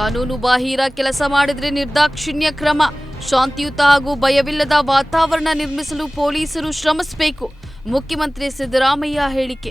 ಕಾನೂನು ಬಾಹಿರ ಕೆಲಸ ಮಾಡಿದ್ರೆ ನಿರ್ದಾಕ್ಷಿಣ್ಯ ಕ್ರಮ. ಶಾಂತಿಯುತ ಹಾಗೂ ಭಯವಿಲ್ಲದ ವಾತಾವರಣ ನಿರ್ಮಿಸಲು ಪೊಲೀಸರು ಶ್ರಮಿಸಬೇಕು. ಮುಖ್ಯಮಂತ್ರಿ ಸಿದ್ದರಾಮಯ್ಯ ಹೇಳಿಕೆ.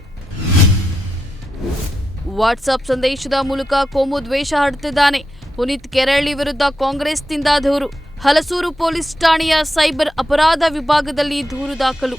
ವಾಟ್ಸಪ್ ಸಂದೇಶದ ಮೂಲಕ ಕೋಮು ದ್ವೇಷ ಹರಡುತ್ತಿದ್ದಾನೆ ಪುನೀತ್ ಕೆರಳಿ ವಿರುದ್ಧ ಕಾಂಗ್ರೆಸ್ನಿಂದ ದೂರು. ಹಲಸೂರು ಪೊಲೀಸ್ ಠಾಣೆಯ ಸೈಬರ್ ಅಪರಾಧ ವಿಭಾಗದಲ್ಲಿ ದೂರು ದಾಖಲು.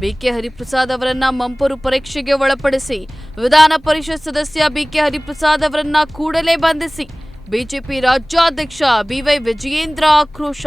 ಬಿಕೆ ಹರಿಪ್ರಸಾದ್ ಅವರನ್ನ ಮಂಪರು ಪರೀಕ್ಷೆಗೆ ಒಳಪಡಿಸಿ ವಿಧಾನ ಪರಿಷತ್ ಸದಸ್ಯ ಬಿಕೆ ಹರಿಪ್ರಸಾದ್ ಅವರನ್ನ ಕೂಡಲೇ ಬಂಧಿಸಿ ಬಿಜೆಪಿ ರಾಜ್ಯಾಧ್ಯಕ್ಷ ಬಿವೈ ವಿಜಯೇಂದ್ರ ಆಕ್ರೋಶ.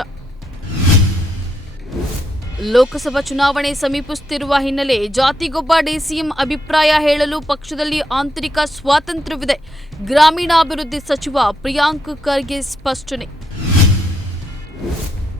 ಲೋಕಸಭಾ ಚುನಾವಣೆ ಸಮೀಪಿಸುತ್ತಿರುವ ಹಿನ್ನೆಲೆ ಜಾತಿಗೊಬ್ಬ ಡಿಸಿಎಂ ಅಭಿಪ್ರಾಯ ಹೇಳಲು ಪಕ್ಷದಲ್ಲಿ ಆಂತರಿಕ ಸ್ವಾತಂತ್ರ್ಯವಿದೆ. ಗ್ರಾಮೀಣಾಭಿವೃದ್ಧಿ ಸಚಿವ ಪ್ರಿಯಾಂಕ್ ಖರ್ಗೆ ಸ್ಪಷ್ಟನೆ.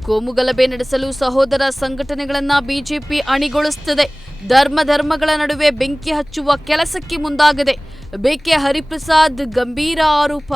ಕೋಮುಗಲಭೆ ನಡೆಸಲು ಸಹೋದರ ಸಂಘಟನೆಗಳನ್ನ ಬಿಜೆಪಿ ಅಣಿಗೊಳಿಸುತ್ತದೆ. ಧರ್ಮ ಧರ್ಮಗಳ ನಡುವೆ ಬೆಂಕಿ ಹಚ್ಚುವ ಕೆಲಸಕ್ಕೆ ಮುಂದಾಗಿದೆ. ಬೇಕೆ ಹರಿಪ್ರಸಾದ್, ಗಂಭೀರ ಆರೋಪ.